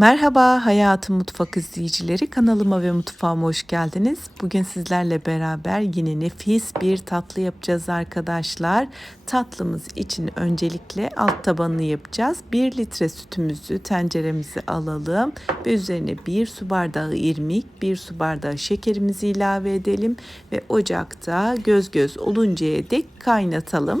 Merhaba Hayatım Mutfak izleyicileri kanalıma ve mutfağıma hoş geldiniz. Bugün sizlerle beraber yine nefis bir tatlı yapacağız arkadaşlar. Tatlımız için öncelikle alt tabanını yapacağız. 1 litre sütümüzü tenceremize alalım ve üzerine 1 su bardağı irmik, 1 su bardağı şekerimizi ilave edelim ve ocakta göz göz oluncaya dek kaynatalım.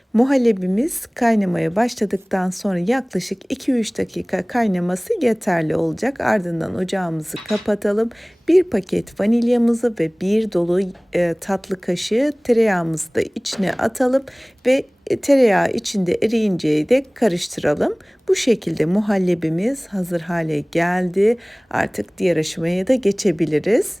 Muhallebimiz kaynamaya başladıktan sonra yaklaşık 2-3 dakika kaynaması yeterli olacak. Ardından ocağımızı kapatalım. Bir paket vanilyamızı ve bir dolu e, tatlı kaşığı tereyağımızı da içine atalım ve e, tereyağı içinde eriyinceye de karıştıralım. Bu şekilde muhallebimiz hazır hale geldi. Artık diğer aşamaya da geçebiliriz.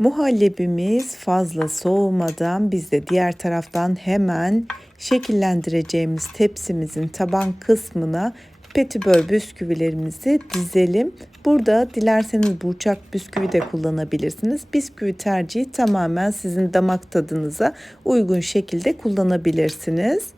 Muhallebimiz fazla soğumadan biz de diğer taraftan hemen şekillendireceğimiz tepsimizin taban kısmına petibör bisküvilerimizi dizelim. Burada dilerseniz burçak bisküvi de kullanabilirsiniz. Bisküvi tercihi tamamen sizin damak tadınıza uygun şekilde kullanabilirsiniz.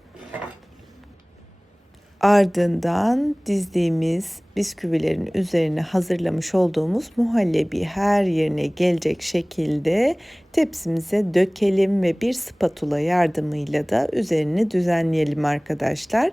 Ardından dizdiğimiz bisküvilerin üzerine hazırlamış olduğumuz muhallebi her yerine gelecek şekilde tepsimize dökelim ve bir spatula yardımıyla da üzerini düzenleyelim arkadaşlar.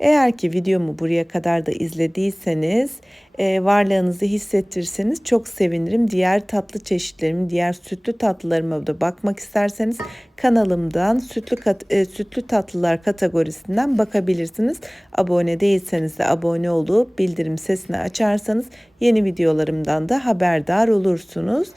Eğer ki videomu buraya kadar da izlediyseniz e, varlığınızı hissettirseniz çok sevinirim. Diğer tatlı çeşitlerim, diğer sütlü tatlılarıma da bakmak isterseniz kanalımdan sütlü kat, e, sütlü tatlılar kategorisinden bakabilirsiniz. Abone değilseniz de abone olup bildirim sesini açarsanız yeni videolarımdan da haberdar olursunuz.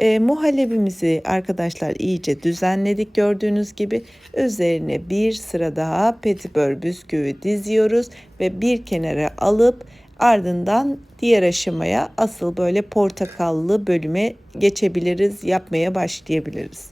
E, muhallebimizi arkadaşlar iyice düzenledik gördüğünüz gibi. Üzerine bir sıra daha petibör bisküvi diziyoruz ve bir kenara alıp ardından diğer aşamaya asıl böyle portakallı bölüme geçebiliriz, yapmaya başlayabiliriz.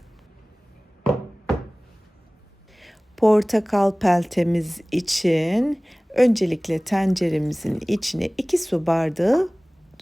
Portakal peltemiz için öncelikle tenceremizin içine 2 su bardağı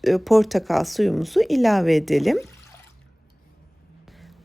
e, portakal suyumuzu ilave edelim.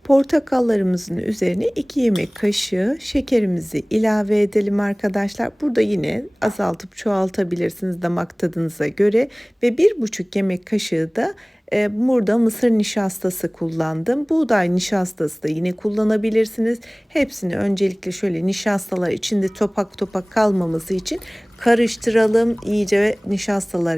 Portakallarımızın üzerine 2 yemek kaşığı şekerimizi ilave edelim arkadaşlar. Burada yine azaltıp çoğaltabilirsiniz damak tadınıza göre ve 1,5 yemek kaşığı da e, burada mısır nişastası kullandım. Buğday nişastası da yine kullanabilirsiniz. Hepsini öncelikle şöyle nişastalar içinde topak topak kalmaması için karıştıralım. İyice nişastalar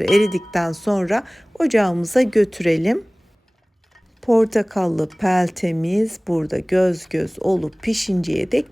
eridikten sonra ocağımıza götürelim. Portakallı peltemiz burada göz göz olup pişinceye dek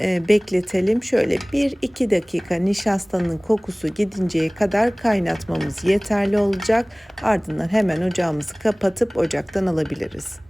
e, bekletelim. Şöyle 1-2 dakika nişastanın kokusu gidinceye kadar kaynatmamız yeterli olacak. Ardından hemen ocağımızı kapatıp ocaktan alabiliriz.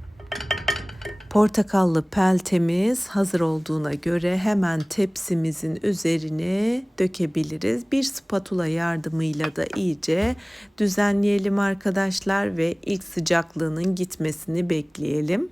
Portakallı peltemiz hazır olduğuna göre hemen tepsimizin üzerine dökebiliriz. Bir spatula yardımıyla da iyice düzenleyelim arkadaşlar ve ilk sıcaklığının gitmesini bekleyelim.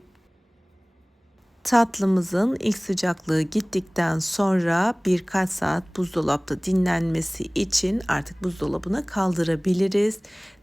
Tatlımızın ilk sıcaklığı gittikten sonra birkaç saat buzdolapta dinlenmesi için artık buzdolabına kaldırabiliriz.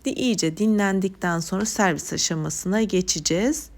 İyice dinlendikten sonra servis aşamasına geçeceğiz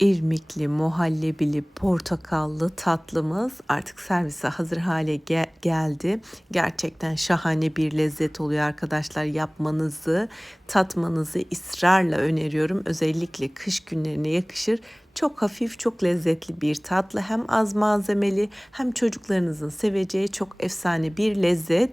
irmikli, muhallebili, portakallı tatlımız artık servise hazır hale ge- geldi. Gerçekten şahane bir lezzet oluyor arkadaşlar. Yapmanızı, tatmanızı ısrarla öneriyorum. Özellikle kış günlerine yakışır. Çok hafif, çok lezzetli bir tatlı. Hem az malzemeli hem çocuklarınızın seveceği çok efsane bir lezzet.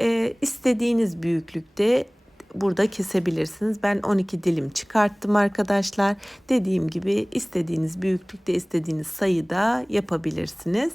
Ee, istediğiniz büyüklükte burada kesebilirsiniz. Ben 12 dilim çıkarttım arkadaşlar. Dediğim gibi istediğiniz büyüklükte istediğiniz sayıda yapabilirsiniz.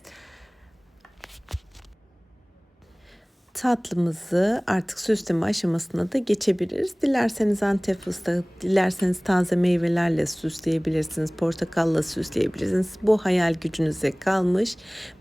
Tatlımızı artık süsleme aşamasına da geçebiliriz. Dilerseniz antep fıstığı, dilerseniz taze meyvelerle süsleyebilirsiniz. Portakalla süsleyebilirsiniz. Bu hayal gücünüze kalmış.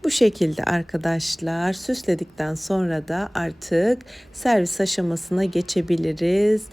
Bu şekilde arkadaşlar süsledikten sonra da artık servis aşamasına geçebiliriz.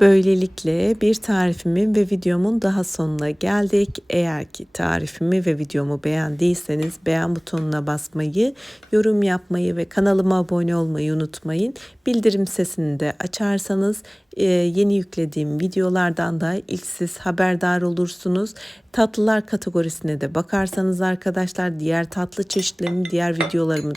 Böylelikle bir tarifimin ve videomun daha sonuna geldik. Eğer ki tarifimi ve videomu beğendiyseniz beğen butonuna basmayı, yorum yapmayı ve kanalıma abone olmayı unutmayın. Bildirim sesini de açarsanız e, yeni yüklediğim videolardan da ilk siz haberdar olursunuz. Tatlılar kategorisine de bakarsanız arkadaşlar diğer tatlı çeşitlerini, diğer videolarımı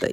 da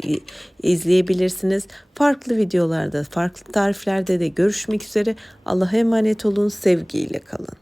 izleyebilirsiniz. Farklı videolarda, farklı tariflerde de görüşmek üzere. Allah'a emanet olun, sevgiyle kalın.